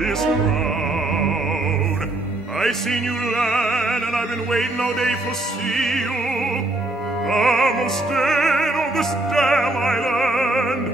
this crowd. I seen you land, and I've been waiting all day for see you. Almost dead on this damn island.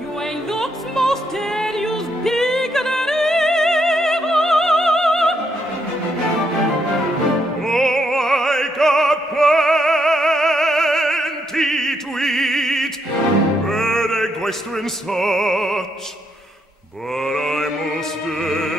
You ain't looks most dead, you's bigger than ever. Oh, I got plenty to eat, bird, egg, oyster, and such. But I must dead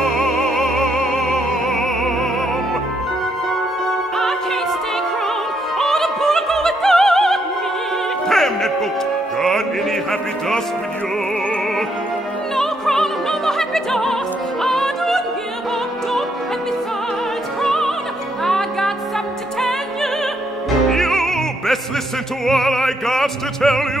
best listen to what I got to tell you.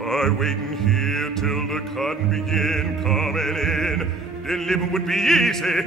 I waiting here till the cotton begin coming in. Then living would be easy.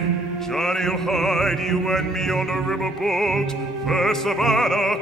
Johnny'll hide you and me on the riverboat for Savannah.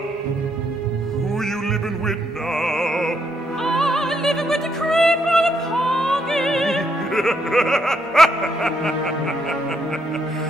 Who you living with now? I'm living with the cripple Porgy.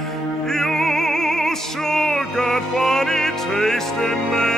You sure got funny taste in men,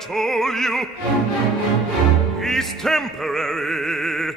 told you. He's temporary.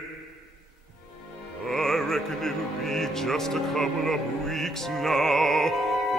I reckon it'll be just a couple of weeks now.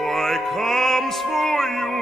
Why comes for you?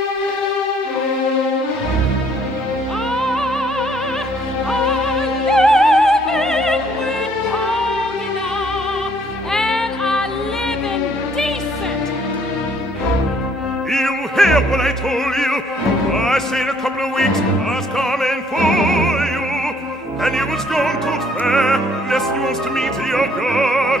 God.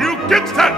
You get that?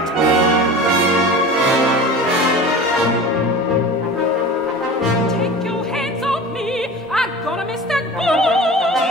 Take your hands off me, I'm gonna miss that ball!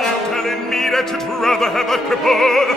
You telling me that you'd rather have a cripple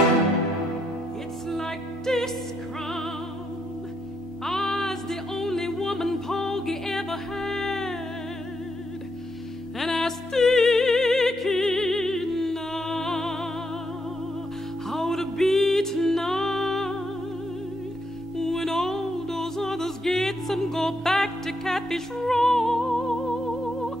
to Catfish Row.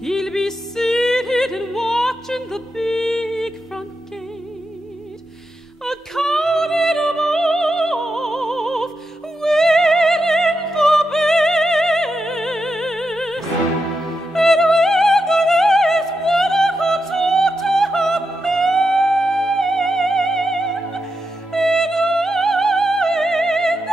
He'll be seated and watching the big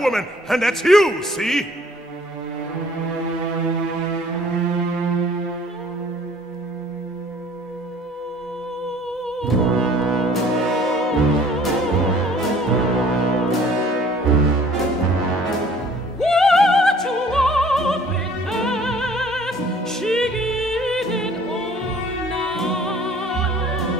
woman, and that's you, see?